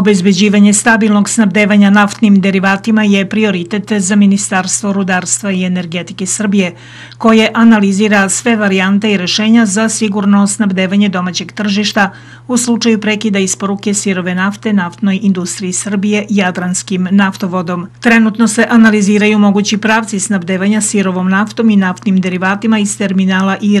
Obezbeđivanje stabilnog snabdevanja naftnim derivatima je prioritet za Ministarstvo rudarstva i energetike Srbije, koje analizira sve varijante i rešenja za sigurno snabdevanje domaćeg tržišta u slučaju prekida isporuke sirove nafte naftnoj industriji Srbije Jadranskim naftovodom. Trenutno se analiziraju mogući pravci snabdevanja sirovom naftom i naftnim derivatima iz terminala i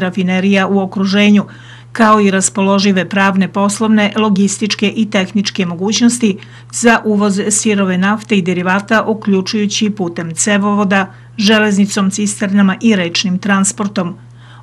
rafinerija u okruženju, kao i raspoložive pravne poslovne, logističke i tehničke mogućnosti za uvoz sirove nafte i derivata, uključujući putem cevovoda, železnicom, cisternama i rečnim transportom,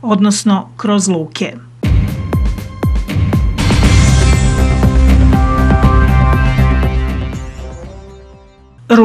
odnosno kroz luke.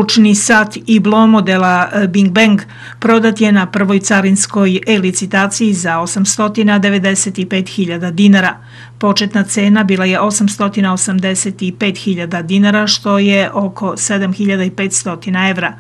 Ručni sat i blo modela e, Bing Bang prodat je na prvoj carinskoj e-licitaciji za 895.000 dinara. Početna cena bila je 885.000 dinara, što je oko 7.500 evra.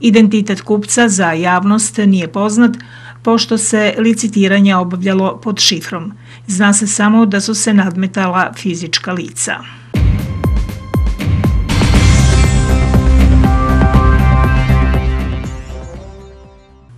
Identitet kupca za javnost nije poznat, pošto se licitiranje obavljalo pod šifrom. Zna se samo da su se nadmetala fizička lica.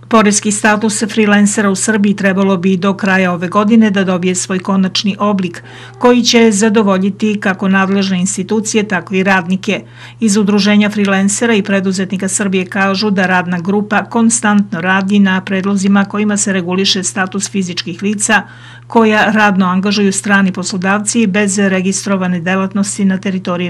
Poreski status freelancera u Srbiji trebalo bi do kraja ove godine da dobije svoj konačni oblik, koji će zadovoljiti kako nadležne institucije, tako i radnike. Iz Udruženja freelancera i preduzetnika Srbije kažu da radna grupa konstantno radi na predlozima kojima se reguliše status fizičkih lica, koja radno angažuju strani poslodavci bez registrovane delatnosti na teritoriji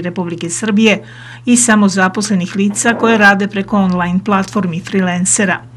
Republike Srbije i samozaposlenih lica koje rade preko online platformi freelancera.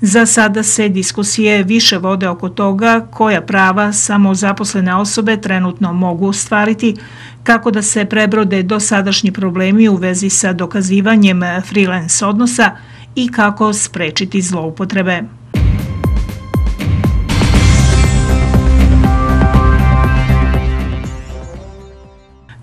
Za sada se diskusije više vode oko toga koja prava samo zaposlene osobe trenutno mogu ostvariti, kako da se prebrode do sadašnji problemi u vezi sa dokazivanjem freelance odnosa i kako sprečiti zloupotrebe.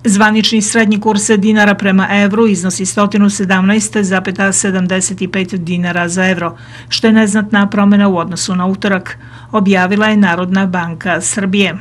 Zvanični srednji kurs dinara prema evru iznosi 117,75 dinara za evro, što je neznatna promjena u odnosu na utorak, objavila je Narodna banka Srbije.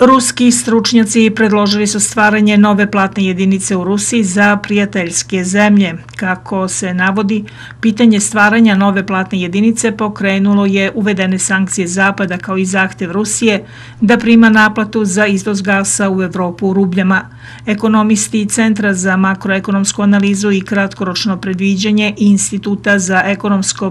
Ruski stručnjaci predložili su stvaranje nove platne jedinice u Rusiji za prijateljske zemlje. Kako se navodi, pitanje stvaranja nove platne jedinice pokrenulo je uvedene sankcije Zapada kao i zahtev Rusije da prima naplatu za izvoz gasa u Evropu u rubljama. Ekonomisti Centra za makroekonomsku analizu i kratkoročno predviđanje Instituta za ekonomsko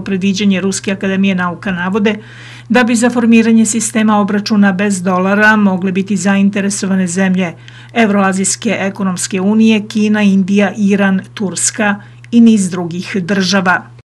predviđanje Ruske akademije nauka navode da bi za formiranje sistema obračuna bez dolara mogle biti zainteresovane zemlje Evroazijske ekonomske unije, Kina, Indija, Iran, Turska i niz drugih država.